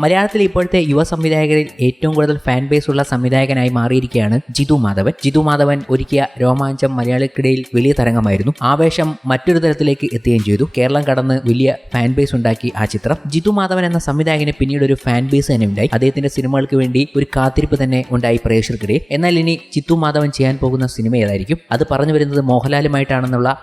മലയാളത്തിൽ ഇപ്പോഴത്തെ യുവ സംവിധായകരിൽ ഏറ്റവും കൂടുതൽ ഫാൻ ബേസ് ഉള്ള സംവിധായകനായി മാറിയിരിക്കുകയാണ് ജിതു മാധവൻ. ജിതു മാധവൻ ഒരുക്കിയ രോമാഞ്ചം മലയാളിക്കിടയിൽ വലിയ തരംഗമായിരുന്നു. ആവേശം മറ്റൊരു തരത്തിലേക്ക് എത്തുകയും ചെയ്തു. കേരളം കടന്ന് വലിയ ഫാൻ ബേസ് ഉണ്ടാക്കി ആ ചിത്രം. ജിതു മാധവൻ എന്ന സംവിധായകന് പിന്നീട് ഒരു ഫാൻ ബേസ് തന്നെ ഉണ്ടായി. അദ്ദേഹത്തിന്റെ സിനിമകൾക്ക് വേണ്ടി ഒരു കാത്തിരിപ്പ് തന്നെ ഉണ്ടായി പ്രേക്ഷകർക്കിടയിൽ എന്നാൽ ഇനി ചിത്തു മാധവൻ ചെയ്യാൻ പോകുന്ന സിനിമ ഏതായിരിക്കും? അത് പറഞ്ഞു വരുന്നത് മോഹൻലാലുമായിട്ടാണെന്നുള്ള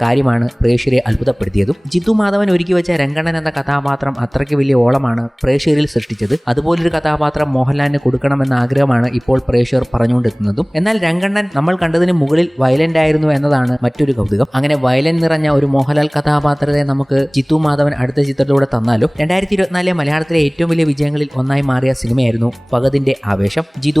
കാര്യമാണ് പ്രേക്ഷകരെ അത്ഭുതപ്പെടുത്തിയതും. ജിത്തു മാധവൻ ഒരുക്കി വെച്ച രംഗണ്ണൻ എന്ന കഥാപാത്രം അത്രയ്ക്ക് വലിയ ഓളമാണ് പ്രേക്ഷകരിൽ സൃഷ്ടിച്ചത്. അതുപോലൊരു കഥാപാത്രം മോഹൻലാലിന് കൊടുക്കണമെന്ന ആഗ്രഹമാണ് ഇപ്പോൾ പ്രേക്ഷകർ പറഞ്ഞുകൊണ്ടെത്തുന്നതും എന്നാൽ രംഗണ്ണൻ നമ്മൾ കണ്ടതിന് മുകളിൽ വയലന്റ് ആയിരുന്നു എന്നതാണ് മറ്റൊരു കൗതുകം. അങ്ങനെ വയലന്റ് നിറഞ്ഞ ഒരു മോഹൻലാൽ കഥാപാത്രത്തെ നമുക്ക് ചിത്തു മാധവൻ അടുത്ത ചിത്രത്തിലൂടെ തന്നാലും രണ്ടായിരത്തി ഇരുപത്തിനാലിലെ മലയാളത്തിലെ ഏറ്റവും വലിയ വിജയങ്ങളിൽ ഒന്നായി മാറിയ സിനിമയായിരുന്നു ഫഗതിന്റെ ആവേശം. ജിതു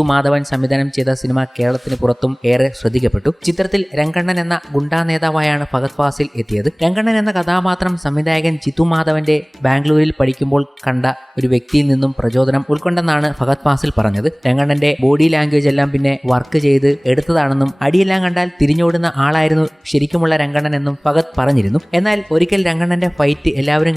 മാധവൻ സംവിധാനം ചെയ്ത സിനിമ കേരളത്തിന് പുറത്തും ഏറെ ശ്രദ്ധിക്കപ്പെട്ടു. ചിത്രത്തിൽ രംഗണ്ണൻ എന്ന ഗുണ്ടാ നേതാവായാണ് ഫഗത് ഫാസിൽ എത്തിയത്. രംഗണ്ണൻ എന്ന കഥാപാത്രം സംവിധായകൻ ചിത്തു മാധവന്റെ ബാംഗ്ലൂരിൽ പഠിക്കുമ്പോൾ കണ്ട ഒരു വ്യക്തിയിൽ നിന്നും പ്രചോദനം ഉൾക്കൊണ്ടെന്നാണ് ഫഹദ് ഫാസിൽ പറഞ്ഞത്. രംഗണ്ണന്റെ ബോഡി ലാംഗ്വേജ് എല്ലാം പിന്നെ വർക്ക് ചെയ്ത് എടുത്തതാണെന്നും അടിയെല്ലാം കണ്ടാൽ തിരിഞ്ഞോടുന്ന ആളായിരുന്നു ശരിക്കുമുള്ള രംഗണ്ണൻ എന്നും ഫഹദ് പറഞ്ഞിരുന്നു. എന്നാൽ ഒരിക്കൽ രംഗണ്ണന്റെ ഫൈറ്റ് എല്ലാവരും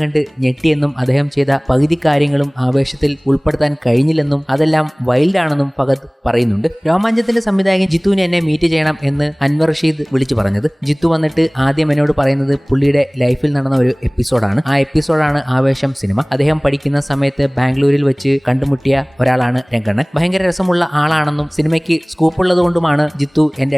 കണ്ട് ഞെട്ടിയെന്നും അദ്ദേഹം ചെയ്ത പകുതി കാര്യങ്ങളും ആവേശത്തിൽ ഉൾപ്പെടുത്താൻ കഴിഞ്ഞില്ലെന്നും അതെല്ലാം വൈൽഡ് ആണെന്നും ഫഗത് പറയുന്നുണ്ട്. രോമാഞ്ചത്തിന്റെ സംവിധായകൻ ജിത്തുവിനെ എന്നെ മീറ്റ് ചെയ്യണം എന്ന് അൻവർ റഷീദ് വിളിച്ചു പറഞ്ഞത്. ജിത്തു വന്നിട്ട് ആദ്യം എന്നോട് പറയുന്നത് പുള്ളിയുടെ ലൈഫിൽ നടന്ന ഒരു എപ്പിസോഡാണ് ആ എപ്പിസോഡാണ് ആവേശം സിനിമ അദ്ദേഹം പഠിക്കുന്ന സമയത്ത് ബാംഗ്ലൂരിൽ വെച്ച് കണ്ടുമുട്ടിയ ഒരാളാണ് രംഗണ്ണൻ. ഭയങ്കര രസമുള്ള ആളാണെന്നും സിനിമയ്ക്ക് സ്കൂപ്പുള്ളത് കൊണ്ടുമാണ് ജിത്തു എന്റെ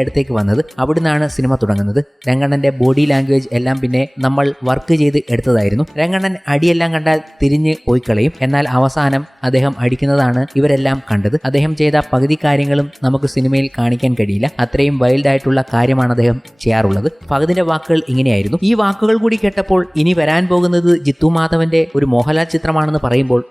അടുത്തേക്ക് വന്നത്. അവിടുന്നാണ് സിനിമ തുടങ്ങുന്നത്. രംഗണ്ണന്റെ ബോഡി ലാംഗ്വേജ് എല്ലാം പിന്നെ നമ്മൾ വർക്ക് ചെയ്ത് എടുത്തതായിരുന്നു. രംഗണ്ണൻ അടിയെല്ലാം കണ്ടാൽ തിരിഞ്ഞ് പോയിക്കളയും. എന്നാൽ അവസാനം അദ്ദേഹം അടിക്കുന്നതാണ് ഇവരെല്ലാം കണ്ടത്. അദ്ദേഹം ചെയ്ത പകുതി കാര്യങ്ങളും നമുക്ക് സിനിമയിൽ കാണിക്കാൻ കഴിയില്ല. അത്രയും വൈൽഡായിട്ടുള്ള കാര്യമാണ് അദ്ദേഹം ചെയ്യാറുള്ളത്. ഫഹദിന്റെ വാക്കുകൾ ഇങ്ങനെയായിരുന്നു. ഈ വാക്കുകൾ കൂടി കേട്ടപ്പോൾ ഇനി വരാൻ പോകുന്നത് ജിത്തു മാധവന്റെ ഒരു മോഹൻലാൽ ചിത്രമാണെന്ന് പറയുമ്പോൾ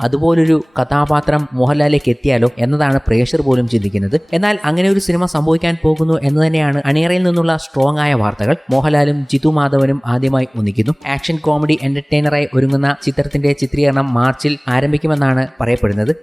അതുപോലൊരു കഥാപാത്രം മോഹൻലാലിലേക്ക് എത്തിയാലോ എന്നതാണ് പ്രേക്ഷർ പോലും ചിന്തിക്കുന്നത്. എന്നാൽ അങ്ങനെ ഒരു സിനിമ സംഭവിക്കാൻ പോകുന്നു എന്ന് തന്നെയാണ് അണിയറയിൽ നിന്നുള്ള സ്ട്രോങ് ആയ വാർത്തകൾ. മോഹൻലാലും ജിത്തു മാധവനും ആദ്യമായി ഒന്നിക്കുന്നു. ആക്ഷൻ കോമഡി എന്റർടൈനറായി ഒരുങ്ങുന്ന ചിത്രത്തിന്റെ ചിത്രീകരണം മാർച്ചിൽ ആരംഭിക്കുമെന്നാണ് പറയപ്പെടുന്നത്.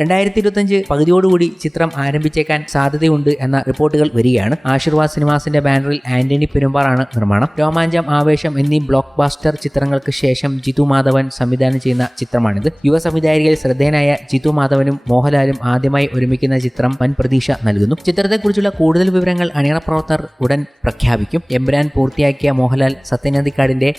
രണ്ടായിരത്തി ഇരുപത്തഞ്ച് പകുതിയോടുകൂടി ചിത്രം ആരംഭിച്ചേക്കാൻ സാധ്യതയുണ്ട് എന്ന റിപ്പോർട്ടുകൾ വരികയാണ്. ആശീർവാദ് സിനിമാസിന്റെ ബാനറിൽ ആന്റണി പെരുമ്പാറാണ് നിർമ്മാണം. രോമാഞ്ചം ആവേശം എന്നീ ബ്ലോക്ക് ബാസ്റ്റർ ചിത്രങ്ങൾക്ക് ശേഷം ജിതു മാധവൻ സംവിധാനം ചെയ്യുന്ന ചിത്രമാണിത്. യുവ സംവിധായകയിൽ ശ്രദ്ധേയനായ ജിതു മാധവനും മോഹൻലാലും ആദ്യമായി ഒരുമിക്കുന്ന ചിത്രം വൻ പ്രതീക്ഷ നൽകുന്നു. ചിത്രത്തെക്കുറിച്ചുള്ള കൂടുതൽ വിവരങ്ങൾ അണിയറ പ്രവർത്തകർ ഉടൻ പ്രഖ്യാപിക്കും. എംബ്രാൻ പൂർത്തിയാക്കിയ മോഹൻലാൽ സത്യനന്ദിക്കാടിന്റെ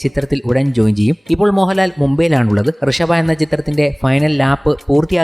ചിത്രത്തിൽ ഉടൻ ജോയിൻ ചെയ്യും. ഇപ്പോൾ മോഹൻലാൽ മുംബൈയിലാണുള്ളത്. ഋഷഭ എന്ന ചിത്രത്തിന്റെ ഫൈനൽ ലാപ്പ്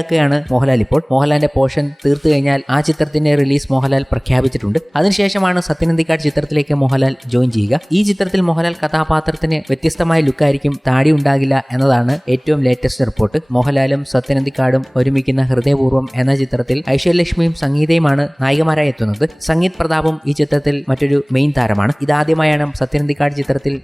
പൂർത്തിയാക്കുകയാണ് മോഹൻലാൽ ഇപ്പോൾ. മോഹൻലാലിന്റെ പോർഷൻ തീർത്തു കഴിഞ്ഞാൽ ആ ചിത്രത്തിന്റെ റിലീസ് മോഹൻലാൽ പ്രഖ്യാപിച്ചിട്ടുണ്ട്. അതിനുശേഷമാണ് സത്യനന്ദിക്കാട് ചിത്രത്തിലേക്ക് മോഹൻലാൽ ജോയിൻ ചെയ്യുക. ഈ ചിത്രത്തിൽ മോഹൻലാൽ കഥാപാത്രത്തിന് വ്യത്യസ്തമായ ലുക്കായിരിക്കും താടി ഉണ്ടാകില്ല എന്നതാണ് ഏറ്റവും ലേറ്റസ്റ്റ് റിപ്പോർട്ട് മോഹൻലാലും സത്യനന്ദിക്കാടും ഒരുമിക്കുന്ന ഹൃദയപൂർവം എന്ന ചിത്രത്തിൽ ഐശ്വര്യലക്ഷ്മിയും സംഗീതയുമാണ് നായികമാരായി എത്തുന്നത്. സംഗീത് പ്രതാപും ഈ ചിത്രത്തിൽ മറ്റൊരു മെയിൻ താരമാണ്. ഇതാദ്യമായാണ് സത്യനന്ദിക്കാട് ചിത്രത്തിൽ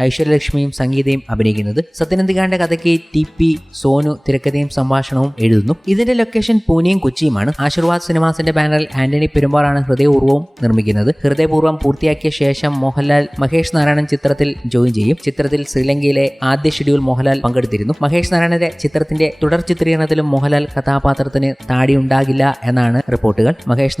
ഐശ്വര്യലക്ഷ്മിയും സംഗീതയും അഭിനയിക്കുന്നത്. സത്യനന്ദിക്കാടിന്റെ കഥയ്ക്ക് ടി പി സോനു തിരക്കഥയും സംഭാഷണവും എഴുതുന്നു. ഇതിന്റെ ലൊക്കേഷൻ പൂനെയും കൊച്ചിയുമാണ്. ആശീർവാദ് സിനിമാസിന്റെ ബാനറിൽ ആന്റണി പെരുമ്പാറാണ് ഹൃദയപൂർവം നിർമ്മിക്കുന്നത്. ഹൃദയപൂർവം പൂർത്തിയാക്കിയ ശേഷം മോഹൻലാൽ മഹേഷ് നാരായണൻ ചിത്രത്തിൽ ജോയിൻ ചെയ്യും. ചിത്രത്തിൽ ശ്രീലങ്കയിലെ ആദ്യ ഷെഡ്യൂൾ മോഹൻലാൽ പങ്കെടുത്തിരുന്നു. മഹേഷ് നാരായണന്റെ ചിത്രത്തിന്റെ തുടർ ചിത്രീകരണത്തിലും മോഹൻലാൽ കഥാപാത്രത്തിന് താടി ഉണ്ടാകില്ല എന്നാണ് റിപ്പോർട്ടുകൾ. മഹേഷ്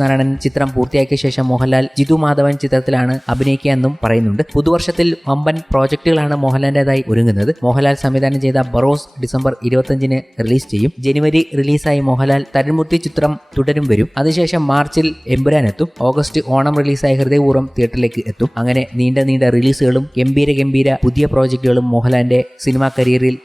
നാരായണൻ ചിത്രം പൂർത്തിയാക്കിയ ശേഷം മോഹൻലാൽ ജിതു മാധവൻ ചിത്രത്തിലാണ് അഭിനയിക്കുക എന്നും പറയുന്നുണ്ട്. പുതുവർഷത്തിൽ വമ്പൻ പ്രോജക്റ്റുകളാണ് മോഹൻലാലിന്റേതായി ഒരുങ്ങുന്നത്. മോഹൻലാൽ സംവിധാനം ചെയ്ത ബറോസ് ഡിസംബർ ഇരുപത്തഞ്ചിന് റിലീസ് ചെയ്യും. ജനുവരി റിലീസായി മോഹൻലാൽ തരൺമൂർത്തി ചിത്രം തുടരും വരും. അതിനുശേഷം മാർച്ചിൽ എമ്പുരാൻ എത്തും. ഓഗസ്റ്റ് ഓണം റിലീസായി ഹൃദയപൂർവം തിയേറ്ററിലേക്ക് എത്തും. അങ്ങനെ നീണ്ട നീണ്ട റിലീസുകളും ഗംഭീര ഗംഭീര പുതിയ പ്രോജക്റ്റുകളും മോഹൻലാലിന്റെ സിനിമാ കരിയറിൽ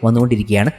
വന്നുകൊണ്ടിരിക്കുകയാണ്.